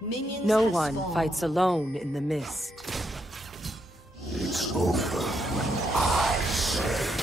Minions No one spawned. fights alone in the mist. It's over when I say.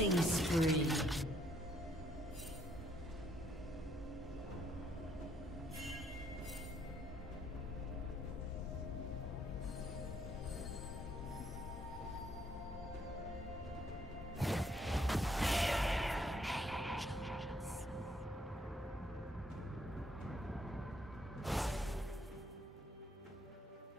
Killing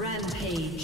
Rampage.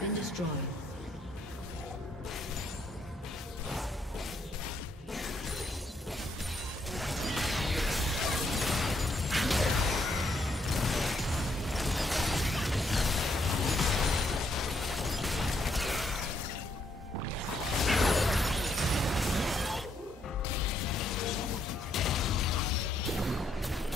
Been destroyed.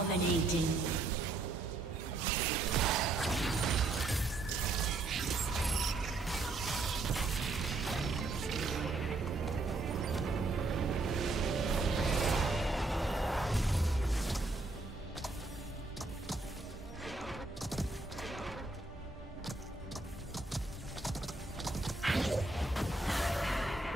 Dominating.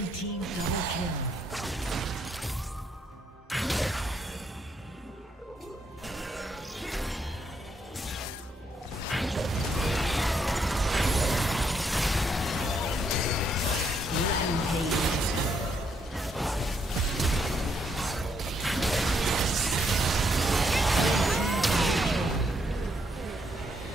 Red team double.